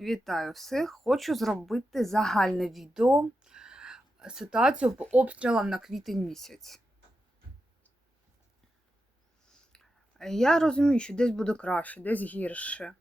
Вітаю всіх! Хочу зробити загальне відео ситуацію по обстрілам на квітень місяць. Я розумію, що десь буде краще, десь гірше.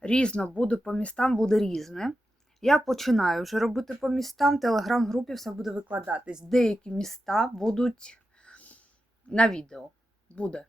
Різно буде по містам, буде різне. Я починаю вже робити по містам, в телеграм-групі все буде викладатись. Деякі міста будуть на відео. Буде.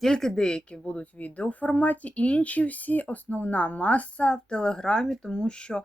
Тільки деякі будуть в відео форматі, інші всі основна маса в Телеграмі, тому що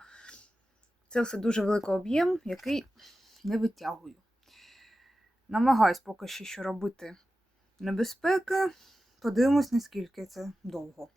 це все дуже великий об'єм, який не витягую. Намагаюсь поки що робити небезпеки. Подивимось, наскільки це довго.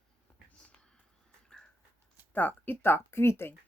Так, і так, квітень.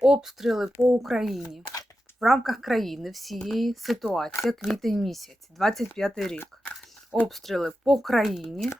Обстріли по Україні. В рамках країни всієї ситуації квітень місяць, 25 рік обстріли по країні.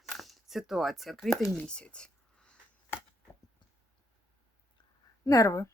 Ситуація, квітень місяць. Нерви.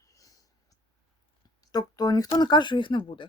Тобто ніхто не каже, що їх не буде.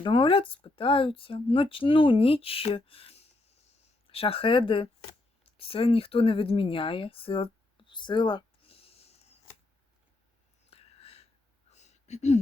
Домовлятися питаються. Ну, ніч, шахеди. Все ніхто не відміняє. Сила. сила.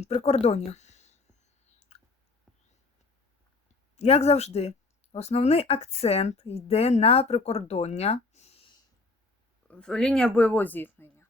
Прикордоння. Як завжди, Основний акцент йде на прикордоння лінія бойового зіткнення.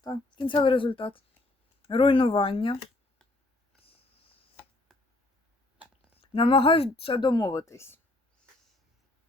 Так, кінцевий результат. Руйнування. Намагаються домовитись.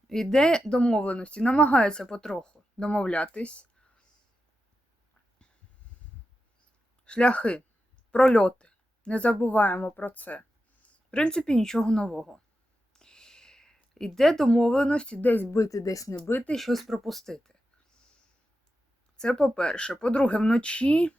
Іде домовленості, намагаються потроху домовлятись. Шляхи, прольоти. Не забуваємо про це. В принципі, нічого нового. Іде домовленості десь бити, десь не бити, щось пропустити. Це по-перше. По-друге, вночі,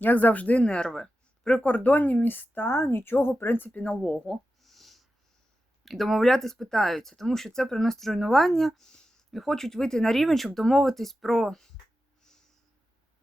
як завжди, нерви. Прикордонні міста нічого, в принципі, нового. І домовлятись питаються, тому що це приносить руйнування і хочуть вийти на рівень, щоб домовитись про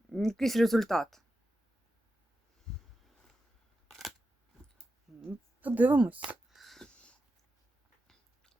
якийсь результат. Подивимось.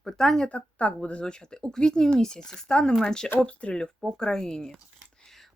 Питання так так буде звучати. У квітні місяці стане менше обстрілів по країні.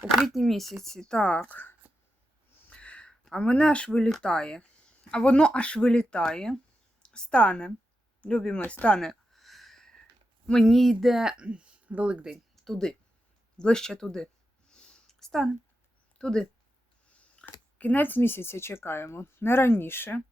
У квітні місяці, так. А мене аж вилітає. А воно аж вилітає. Стане. Любі мої, стане. Мені йде Великдень. Туди. Ближче туди. Стане. Туди. Кінець місяця чекаємо. Не раніше.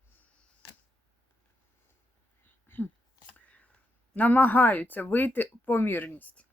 Намагаються вийти помірність,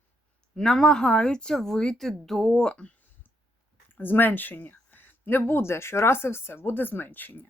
намагаються вийти до зменшення. Не буде щораз і все, буде зменшення.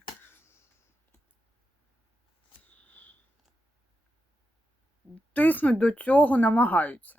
Тиснуть до цього, намагаються.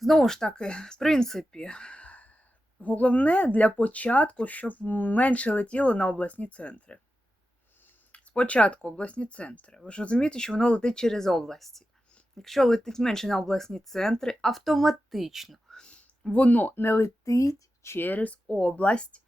Знову ж таки, в принципі, головне для початку, щоб менше летіло на обласні центри. Спочатку обласні центри. Ви ж розумієте, що воно летить через області. Якщо летить менше на обласні центри, автоматично воно не летить через область.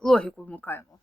Логіку вмикаємо.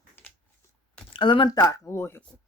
Елементарну логіку.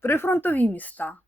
Прифронтові міста.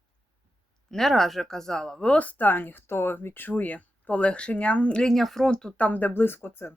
Не раз же казала, ви останні, хто відчує полегшення. Лінія фронту там, де близько це.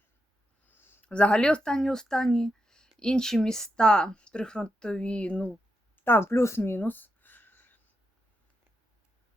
Взагалі останні останні. Інші міста прифронтові, ну, там плюс-мінус.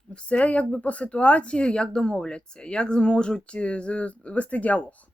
Все якби по ситуації, як домовляться, як зможуть е, вести діалог.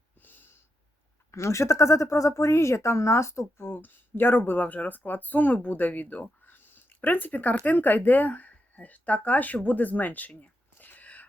Якщо так казати про Запоріжжя, там наступ, я робила вже розклад суми, буде відео. В принципі, картинка йде така, що буде зменшення.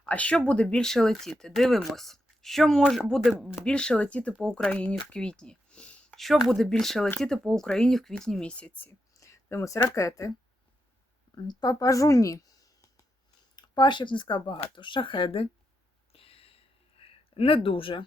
А що буде більше летіти? Дивимось, що може, буде більше летіти по Україні в квітні. Що буде більше летіти по Україні в квітні місяці? Дивимося, ракети. Папажуні. Пашів не сказав багато. Шахеди. Не дуже.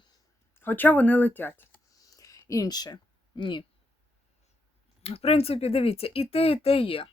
Хоча вони летять. Інше. Ні. В принципі, дивіться, і те, і те є.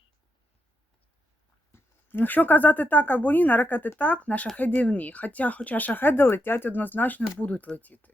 Якщо казати так або ні, на ракети так, на шахедів ні. Хоча, хоча шахеди летять однозначно будуть летіти.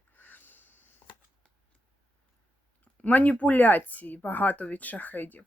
Маніпуляцій багато від шахедів.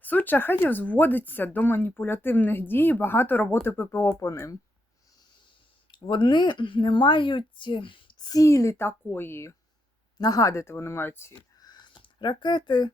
Суть шахедів зводиться до маніпулятивних дій, багато роботи ППО по ним. Вони не мають цілі такої. Нагадати, вони мають ціль. Ракети.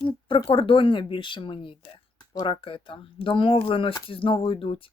Ну, прикордоння більше мені йде по ракетам. Домовленості знову йдуть.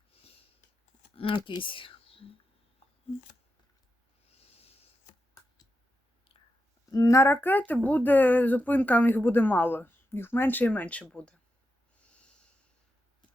Якісь. На ракети буде зупинка, їх буде мало. Їх менше і менше буде.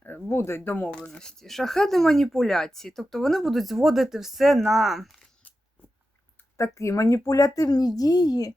Е, Будуть домовленості. Шахеди маніпуляції. Тобто вони будуть зводити все на такі маніпулятивні дії.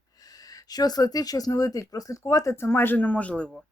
Щось летить, щось не летить. Прослідкувати це майже неможливо.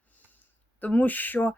Тому що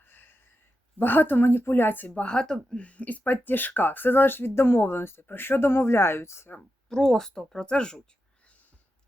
багато маніпуляцій, багато із-під тяжка. Все залежить від домовленості. Про що домовляються? Просто про це жуть.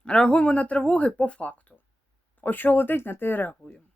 Реагуємо на тривоги по факту. От що летить, на те і реагуємо.